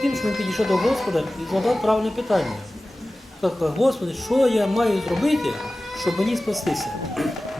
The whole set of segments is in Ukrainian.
тим, що він підійшов до Господа і задав правильне питання. Так, Господи, що я маю зробити, щоб мені спастися?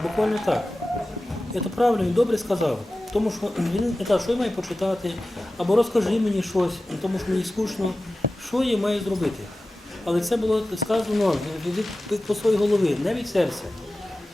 Буквально так. Я то правильно і добре сказав. Тому що він не каже, що я маю почитати, або розкажи мені щось, тому що мені скучно, що я маю зробити. Але це було сказано від, по своїй голови, не від серця.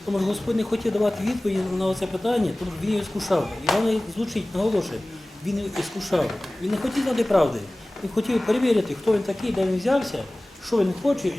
Тому що Господь не хотів давати відповіді на це питання, тому що він його скушав. І воно звучить, наголошує, він іскушав. Він не хотів знати правди. Він хотів перевірити, хто він такий, де він взявся, що він хоче,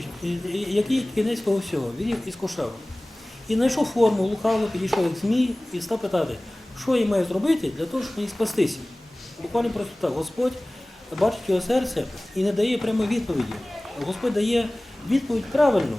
який кінець того всього. Він їх іскушав. І знайшов форму, лукаво підійшов як змій і став питати, що я маю зробити для того, щоб мені спастися. Буквально просто так, Господь бачить його серце і не дає прямої відповіді. Господь дає відповідь правильну,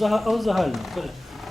але загальну.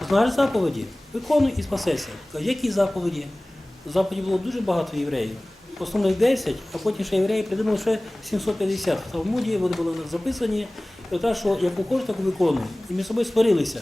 Знаєш заповіді, виконуй і спасешся. Каже, Які заповіді? Заповідей було дуже багато євреїв. Основних 10, а потім ще євреї придумали ще 750. В Талмуді вони були записані. І те, що я кожну так і виконую. І між собою сварилися.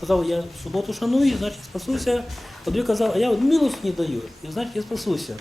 Казав, я суботу шаную, значить спасуся. А другий казав, а я от милость не даю, і значить я спасуся.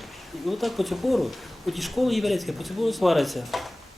І отак по цю пору, у ті школи єврейські по цю пору сваряться.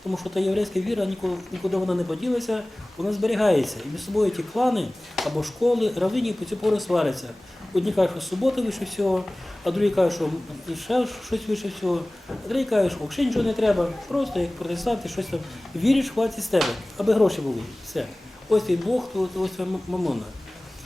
Тому що та єврейська віра нікуди вона не поділася, вона зберігається. І між собою ті клани або школи, равині по цю пору сваряться. Одні кажуть, що субота вище всього, а другі кажуть, що ще щось вище всього, а треті кажуть, що взагалі нічого не треба, просто як протестанти, щось там віриш, хватить з тебе, аби гроші були. Все. Ось твій Бог, то ось твоя мамона.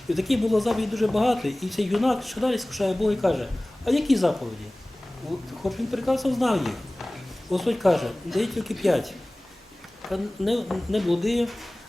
І таких було заповідей дуже багато, і цей юнак що далі скушає Бога і каже, а які заповіді? Хоч він прекрасно знав їх. Господь каже, дай тільки п'ять. Не, не блуди,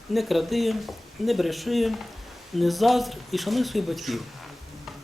не кради, не бреши, не заздр і шануй своїх батьків.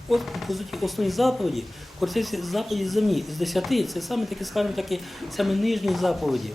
От, по суті, основні заповіді, всі заповіді землі з десяти, це саме такі, скажімо, такі саме нижні заповіді.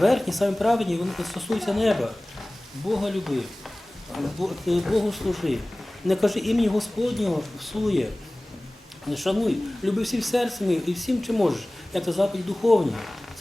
Верхні, саме праведні, вони стосуються неба. Бога люби, е, Богу служи. Не кажи імені Господнього всує. Не шануй, люби всім серцем і всім, чим можеш. Це заповідь духовні.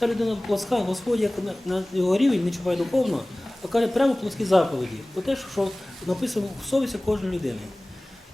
Ця людина плоска, Господь як на, його рівень не чіпає духовно, а каже прямо плоскі заповіді. Про те, що написано в совісті кожної людини.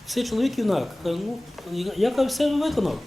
Цей чоловік юнак, ну, я, каже, все виконав.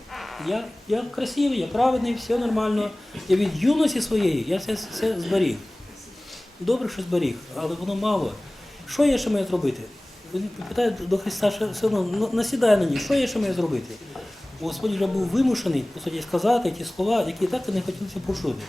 Я, я красивий, я праведний, все нормально. Я від юності своєї я все, все зберіг. Добре, що зберіг, але воно мало. Що я ще маю зробити? Він питає до Христа, що все одно насідає на ній, що я ще маю зробити? Господь вже був вимушений, по суті, сказати ті слова, які так і не хотілося почути.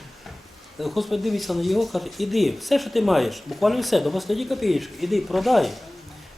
Е, Господь дивиться на його, каже, іди, все, що ти маєш, буквально все, до останньої копієчки, іди, продай,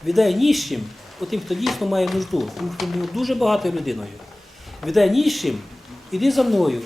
віддай ніщим, отим, хто дійсно має нужду, тому що він був дуже багатою людиною. Віддай ніщим, іди за мною,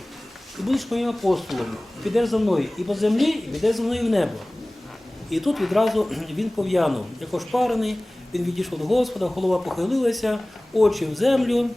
і будеш моїм апостолом, підеш за мною і по землі, і підеш за мною в небо. І тут відразу він пов'янув, як ошпарений, він відійшов до Господа, голова похилилася, очі в землю.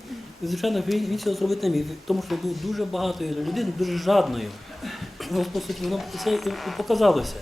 І, звичайно, він, він цього зробити не міг, тому що був дуже багатою людиною, дуже жадною. Суті, воно це і показалося.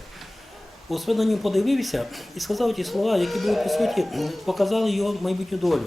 Господь на нього подивився і сказав ті слова, які були, по суті, показали його майбутню долю.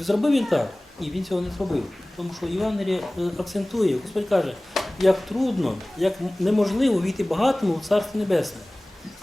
Зробив він так? Ні, він цього не зробив. Тому що Євангеліє акцентує, Господь каже, як трудно, як неможливо війти багатому в Царство Небесне.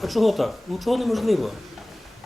А чого так? Ну чого неможливо?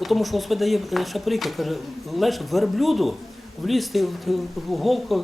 Тому що Господь дає е, ще приклад, каже, лише верблюду влізти в- голку,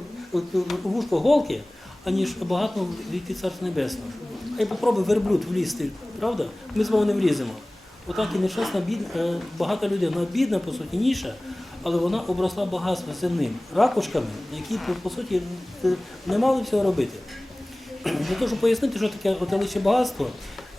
вушко голки, аніж багато війти Царство Небесне. Хай попробуй верблюд влізти, правда? Ми з вами не вліземо. Отак і нещасна бід, е, багата людина, вона бідна, по суті, ніша, але вона обросла багатством земним, ракушками, які, по- суті, не мали всього робити. Для того, щоб пояснити, що таке отелище багатство,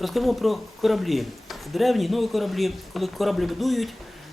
розкажемо про кораблі. Древні, нові кораблі, коли кораблі будують,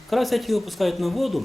красять його, пускають на воду,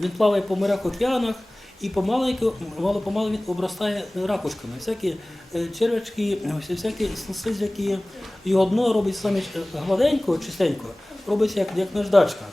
він плаває по морях, океанах, і помаленьку, мало помалу він обростає ракушками. Всякі е, червячки, всякі слизяки, його дно робить саме е, гладенько, чистенько, робиться як, як наждачка.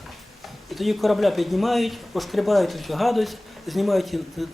І тоді корабля піднімають, пошкрібають цю гадость, знімають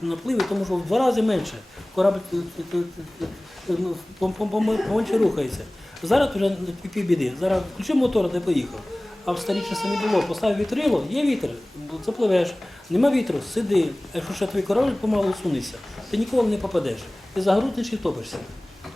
напливи, тому що в два рази менше корабль е, е, е, е, ну, пом- пом- пом- поменше рухається. Зараз вже півбіди. Зараз включив мотор, де поїхав. А в старі часи не було. Поставив вітрило, є вітер, запливеш. Нема вітру, сиди. А якщо ще твій корабль помалу сунеться, ти ніколи не попадеш. Ти загрутиш і втопишся.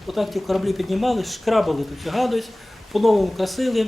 Отак ті кораблі піднімали, шкрабали ту цю гадость, по-новому красили,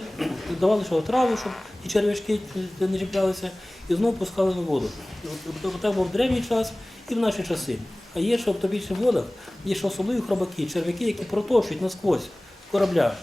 давали ще отраву, щоб і черв'ячки не чіплялися, і знову пускали на воду. От- от був в древній час і в наші часи. А є ще в тобічних водах, є ще особливі хробаки, черв'яки, які проточують насквозь корабля.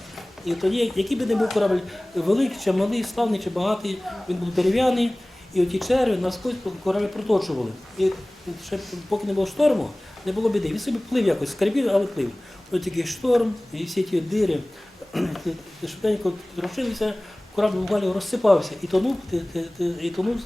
І тоді, який би не був корабль, великий чи малий, славний чи багатий, він був дерев'яний, і оті черви насквозь корабль проточували. І ще поки не було шторму, не було біди. Він собі плив якось, скарбів, але плив. От тільки шторм, і всі ті дири швиденько трошилися, корабль буквально розсипався і тонув, і тонув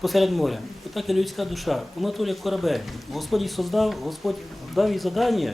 посеред моря. Отак і людська душа, вона то як корабель. Господь її создав, Господь дав їй завдання,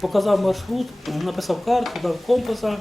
показав маршрут, написав карту, дав компаса,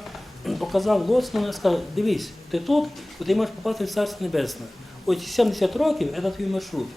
показав лоцмана, сказав, дивись, ти тут, ти маєш попасти в Царство Небесне. Ось 70 років це твій маршрут.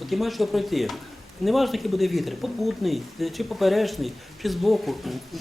От ти маєш його пройти. Не важливо, який буде вітер, попутний, чи поперечний, чи збоку.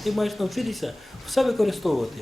Ти маєш навчитися все використовувати,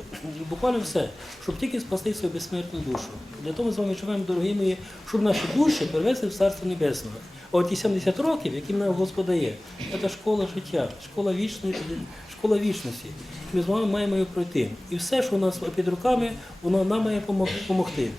буквально все, щоб тільки спасти свою безсмертну душу. Для того ми з вами живемо, дорогі мої, щоб наші душі перевести в Царство Небесне. А от ті 70 років, які нам Господь дає, це школа життя, школа вічної, школа вічності. Ми з вами маємо її пройти. І все, що у нас під руками, воно нам має допомогти.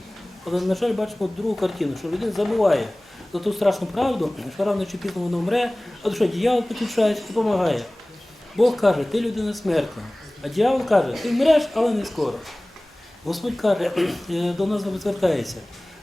Але, на жаль, бачимо другу картину, що людина забуває за ту страшну правду, що рано чи пізно воно вмре, а що дьявол потішається і допомагає. Бог каже, ти людина смертна, а дьявол каже, ти вмреш, але не скоро. Господь каже, е, до нас звертається.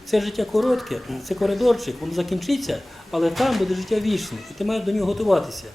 Це життя коротке, це коридорчик, воно закінчиться, але там буде життя вічне, і ти маєш до нього готуватися.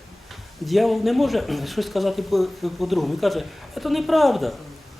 Дьявол не може щось сказати по- по-другому. Він каже, це неправда.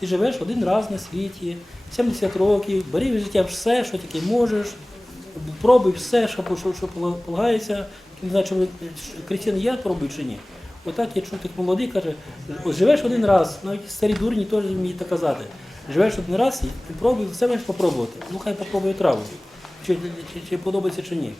Ти живеш один раз на світі, 70 років, бери від життя все, що тільки можеш, пробуй все, що, що, що полагається. Не знаю, чи ви я пробую чи ні. Отак я чув тих молодих, каже, живеш один раз, навіть старі дурні теж вміють так казати. Живеш один раз і пробуй, все маєш попробувати. Ну хай попробує траву. Чи, чи, чи подобається чи ні.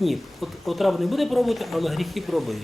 Ні, от, от не буде пробувати, але гріхи пробує.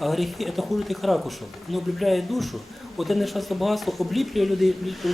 А гріхи це хуже тих ракушок. Воно обліпляє душу, от те нещасне багатство обліплює людей, і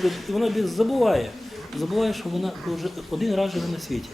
без- забуває. Забуває, що вона вже один раз живе на світі.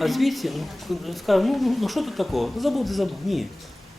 А звідси ну, скаже, ну, ну, ну що тут такого? Ну, Забув, забув. Ні.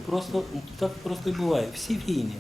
Просто так просто і буває. Всі війни,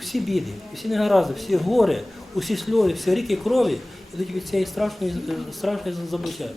всі біди, всі негаразди, всі гори, усі сльози, всі ріки крові йдуть від цієї страшної, страшної забуття.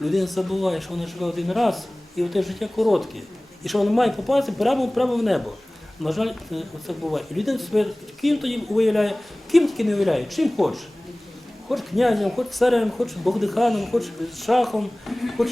Людина забуває, що вона живе один раз, і оте життя коротке. І що вона має попасти прямо, прямо в небо. На жаль, е, це буває. І людина себе ким тоді виявляє, ким тільки не виявляє, чим хоче. Хоч князем, хоч царем, хоч богдиханом, хоч шахом, хоч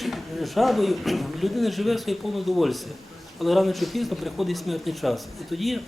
жабою. Людина живе своє повне довольстві. Але рано чи пізно приходить смертний час. І тоді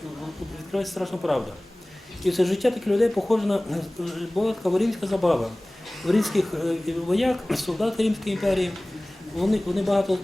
відкривається страшна правда. І все життя таких людей похоже на е, була така римська забава. В римських е, вояк, солдати Римської імперії, вони, вони багато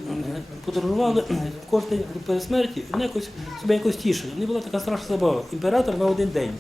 подорожували кожен день перед смерті, вони якось себе якось тішили. Них була така страшна забава. Імператор на один день.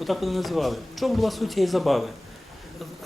Отак вони називали. В чому була суть цієї забави?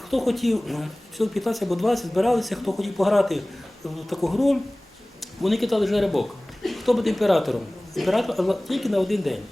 Хто хотів, е, чоловік 15 або 20 збиралися, хто хотів пограти в таку гру, вони кидали жеребок. Хто буде імператором? Імператор тільки на один день.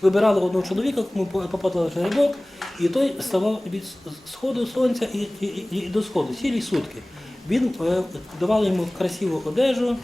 Вибирали одного чоловіка, кому попадали жеребок, і той ставав від сходу сонця і, і, і, і до сходу, цілі сутки. Він е, давали йому красиву одежу,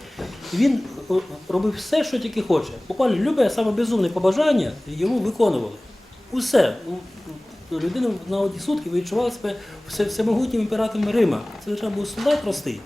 він е, робив все, що тільки хоче. Буквально любе саме безумне побажання йому виконували. Усе. Людина на одні сутки відчувала себе все- всемогутнім імператором Рима. Це звичайно був солдат простий,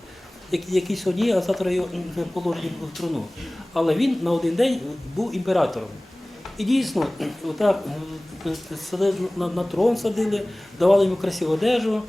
який, сьогодні, а завтра його положені в труну. Але він на один день був імператором. І дійсно, отак на трон садили, давали йому красиву одежу,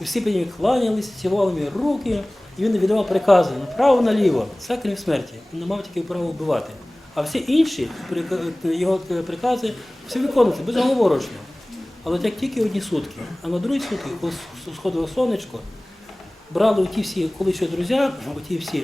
і всі під ним кланялися, цілували йому руки, і він віддавав прикази направо наліво, все крім смерті. Він не мав тільки право вбивати. А всі інші його прикази всі виконувалися безоговорочно. Але як тільки одні сутки, а на другі сутки, коли сходило сонечко, брали ті всі колишні друзі, оті всі,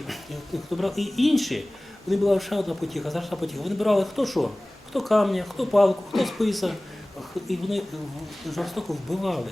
хто брав, і інші, вони була ще одна потіха, страшна потіха. Вони брали хто що, хто камня, хто палку, хто списа, і вони жорстоко вбивали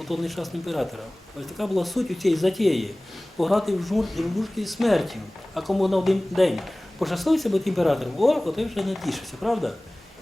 отого нещасного імператора. Ось така була суть у цієї затії пограти в жур в жмурки смерті. А кому на один день пощаслився бути імператором, о, ото вже не тішився, правда?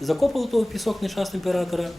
І закопали того пісок нещасного імператора,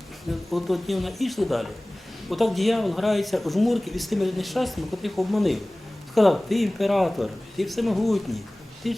от і йшли далі. Отак дьявол грається у жмурки із тими нещасними, котрих обманив. Сказав, ти імператор, ти всемогутній, ти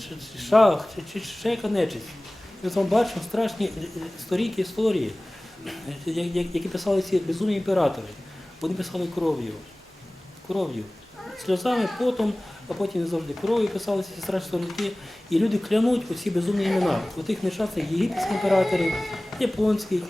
шах, чи, ще яка нечисть. От ми бачимо страшні е, е, сторінки історії, е, які писали ці безумні імператори. Вони писали кров'ю. Кров'ю. Сльозами, потом, а потім завжди кров'ю писалися страшні сторінки. І люди клянуть оці безумні імена. У тих нещасних єгипетських імператорів, японських,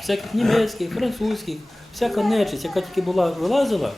всяких німецьких, французьких, всяка нечисть, яка тільки була, вилазила,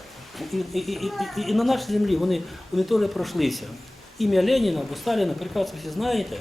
і, і, і, і, і на нашій землі вони, вони теж пройшлися. Ім'я Леніна або Сталіна, прекрасно всі знаєте,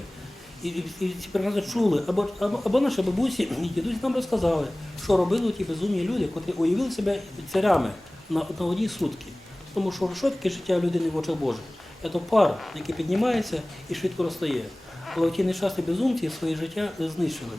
і, і, і ці прекрасно чули, або, або, або наші бабусі і дідусь нам розказали, що робили ті безумні люди, котрі уявили себе царями на, на одні сутки. Тому що що таке життя людини в очах Божих? Це пар, який піднімається і швидко розстає. Але ті нещасні безумці своє життя знищили,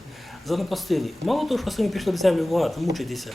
занапастили. Мало того, що самі пішли в землю багато, мучитися,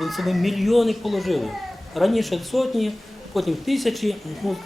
вони себе мільйони положили. Раніше сотні, потім тисячі, ну,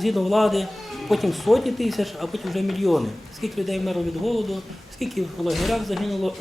згідно влади, потім сотні тисяч, а потім вже мільйони. Скільки людей вмерло від голоду, скільки в лагерях загинуло,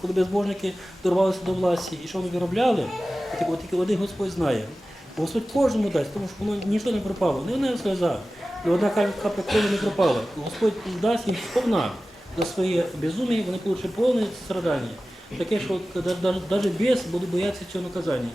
коли безбожники дорвалися до власті, і що вони виробляли, тільки один Господь знає. Господь кожному дасть, тому що воно нічого не пропало, ні одна сльоза, ні одна капля крові не пропала. Господь дасть їм сповна за своє безумие, вони получать повне страдання. Таке, що навіть біс буде боятися цього наказання.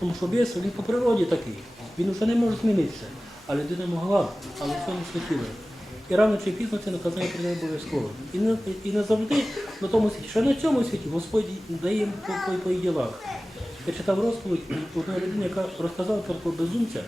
Тому що біс, він по природі такий, він вже не може змінитися. А людина могла, але в цьому світила. І рано чи пізно це наказання прийде обов'язково. І не, і не завжди на тому світі, що на цьому світі Господь дає по, по, по їх ділах. Я читав розповідь одної людини, яка розказала про безумця,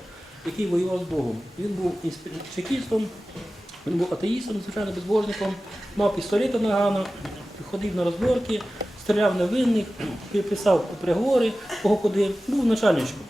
який воював з Богом. Він був чекістом, він був атеїстом, звичайно, безбожником, мав пістолет нагано, ходив на розборки, стріляв невинних, писав приговори, кого куди, був начальничком.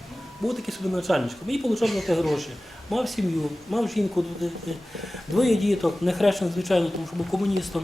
Був такий собі начальничком і отримав те гроші. Мав сім'ю, мав жінку, е, е, двоє діток, не хрещених, звичайно, тому що був комуністом.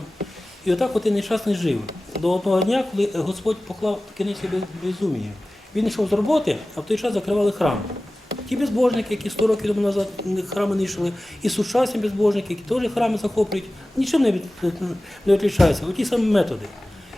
І отак от і нещасний жив. До одного дня, коли Господь поклав кінець без- безумію. Він йшов з роботи, а в той час закривали храм. Ті безбожники, які 100 років тому назад храми нищили, і сучасні безбожники, які теж храми захоплюють, нічим не, від, не відрізняються, ті самі методи.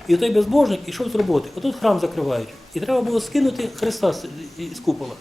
І той безбожник йшов з роботи, отут храм закривають. І треба було скинути Христа з, купола.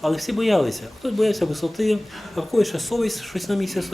Але всі боялися. Хтось боявся висоти, а в когось ще совість щось на місяць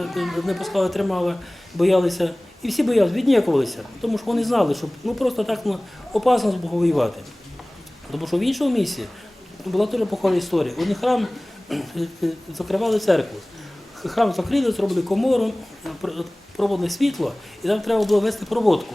не пускала, тримала, боялися. І всі боялися, віднікувалися, тому що вони знали, що ну просто так ну, опасно з Богом воювати. Тому що в іншому місці була теж похожа історія. Один храм закривали церкву. Храм закрили, зробили комору, пр- проводне світло, і там треба було вести проводку,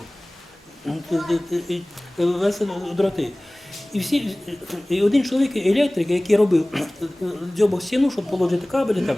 дроти. І всі, і один чоловік, електрик, який робив, дзьобав стіну, щоб положити кабелі там,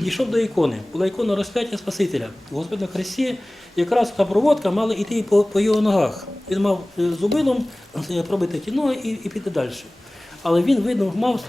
дійшов до ікони. Була ікона розп'яття Спасителя. Господь на Христі, якраз та проводка мала йти по, по його ногах. Він мав е, зубилом е, пробити ті ноги і, і піти далі. Але він, видно, мав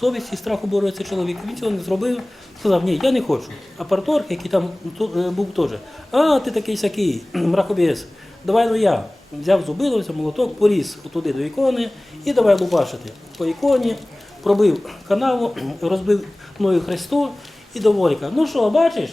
совість і страху бороться чоловік. Він цього не зробив. Сказав, ні, я не хочу. А парторг, який там е, був теж, а ти такий сякий, мракобіс, давай ну я. Взяв зубило, молоток, поріз туди до ікони і давай лупашити. По іконі пробив канаву, розбив мною Христу і до воріка. Ну що, бачиш?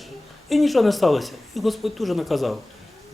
І нічого не сталося. І Господь дуже наказав.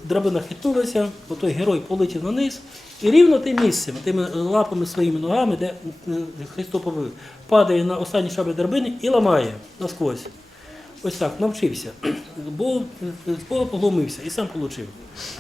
Драбина хитнулася, бо той герой полетів на і рівно тим місцем, тими лапами своїми ногами, де е, Христо повив, падає на останній шаблі драбини і ламає насквозь. Ось так, навчився. Бог, з Бога поглумився і сам отримав.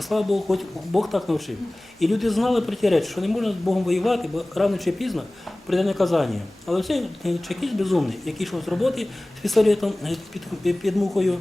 Слава Богу, хоч Бог так навчив. І люди знали про ті речі, що не можна з Богом воювати, бо рано чи пізно прийде наказання. Але цей чекіст безумний, який йшов з роботи з пістолетом е, під, під, мухою,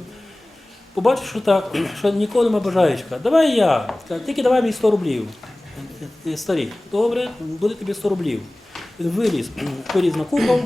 побачив, що так, що ніколи не бажаєчка. Давай я, тільки давай мені 100 рублів. Е, Старий, добре, буде тобі 100 рублів. Він виліз, поріз на купол,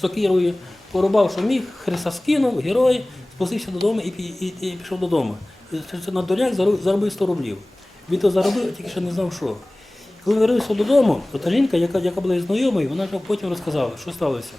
сокирою, порубав, що міг, Христа скинув, герой, спустився додому і, пі- і, і пішов додому. І На доляк заробив 100 рублів. Він то заробив, тільки ще не знав, що. Коли вернувся додому, то та жінка, яка, яка була знайомою, вона вже потім розказала, що сталося.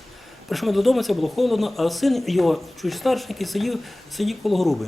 Прийшов ми додому, це було холодно, а син його, чуть старший, сидів, сидів коло груби.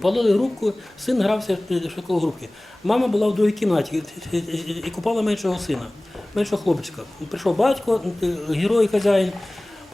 Палили грубку, син грався ще коло грубки. Мама була в другій кімнаті і- і- і купала меншого сина, меншого хлопчика. Прийшов батько, герой, хазяїн,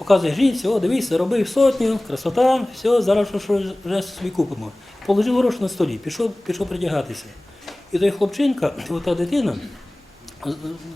показує жінці, о, дивись, робив сотню, красота, все, зараз що, вже собі купимо. Положив гроші на столі, пішов, пішов придягатися. І той хлопчинка, ота дитина,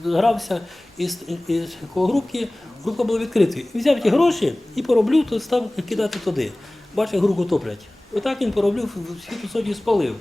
грався із, із коло грубки, грубка була відкрита. Взяв ті гроші і пороблю, то став кидати туди. Бачив, грубку топлять. Отак він пороблю, всі сотні спалив.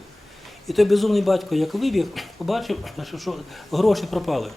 І той безумний батько, як вибіг, побачив, що гроші пропали.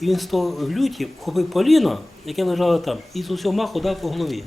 І він того в люті хопив поліно, яке лежало там, і з усього маху дав по голові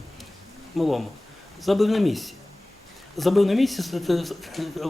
малому. Забив на місці. Забив на місці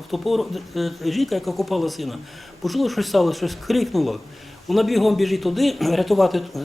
ту е, жінка, яка купала сина, почула, що щось стало, щось крикнуло. Вона бігом біжить туди, рятувати, е,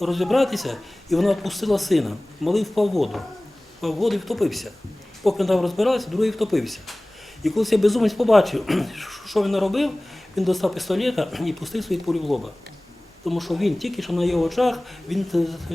розібратися, і вона пустила сина. Малий впав в воду. Впав в воду і втопився. Поки він там розбирався, другий втопився. І коли цей безумець побачив, що він наробив, він достав пістолета і пустив свої пулі в лоба. Тому що він тільки що на його очах він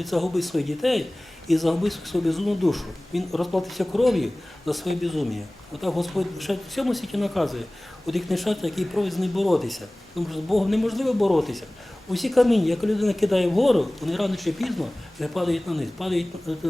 загубив своїх дітей і загубив свою безумну душу. Він розплатився кров'ю за своє безум'я. Отак Господь ще в цьому світі наказує, от їх нещастя, які просять з ним боротися. Тому що з Богом неможливо боротися. Усі каміння, як людина кидає вгору, вони рано чи пізно вже падають на низ, падають е, е,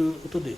е, туди.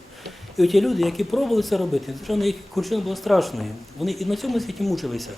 І оті люди, які пробували це робити, звичайно, їх кончина була страшною. Вони і на цьому світі мучилися.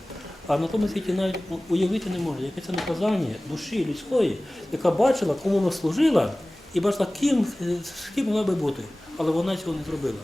А на тому світі навіть уявити не може, яке це наказання душі людської, яка бачила, кому вона служила, і бачила, ким, е, з ким могла би бути. Але вона цього не зробила.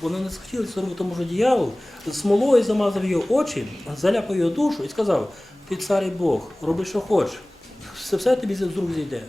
Вона не схотіла цього робити, тому що дьявол смолою замазав її очі, заляпав її душу і сказав: ти цар і Бог, роби, що хочеш, все, все тобі з рук зійде.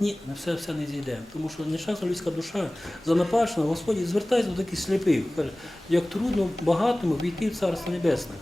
Ні, не все, все не зійде, тому що нещасна людська душа занапашена, Господь звертається до таких сліпих. Каже, як трудно багатому війти в Царство Небесне.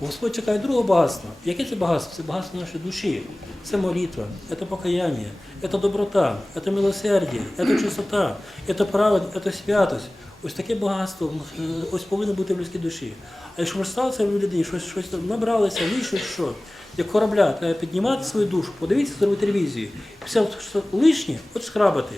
Господь чекає другого багатства. Яке це багатство? Це багатство нашої душі. Це молитва, це покаяние, це доброта, це милосердя, це чистота, це праведність, це святость. Ось таке багатство е, ось повинно бути в людській душі. А якщо ж сталося в людині, щось, щось набралося, вийшло, що як корабля, треба піднімати свою душу, подивитися, зробити ревізію. Все, що лишнє, от шкрабати.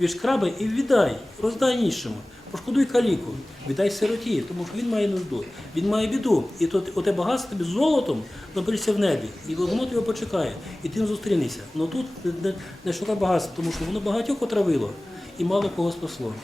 Відшкрабай і віддай, роздай нічому. Пошкодуй каліку, віддай сироті, тому що він має нужду, він має біду. І то оте багатство тобі золотом наберися в небі, і воно тебе почекає, і ти зустрінешся. Ну тут не, не шукай багатства, тому що воно багатьох отравило і мало кого спасло.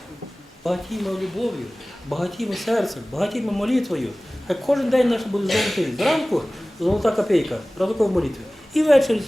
Багатімо любов'ю, багатімо серцем, багатімо молитвою. Хай кожен день наш буде золотий. Зранку золота копійка, ранкової молитви. І ввечері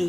е,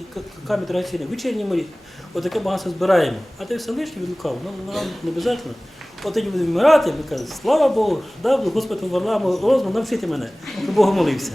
камінь драгоцінний, вечірні молитви. Отаке багатство збираємо. А ти все лишнє відлукав, ну нам не обов'язково. От тоді будемо вмирати, ми кажемо, слава Богу, дав Господь Варламу розуму, навчити мене, щоб Бога молився.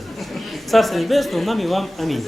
Царство Небесного нам і вам. Амінь.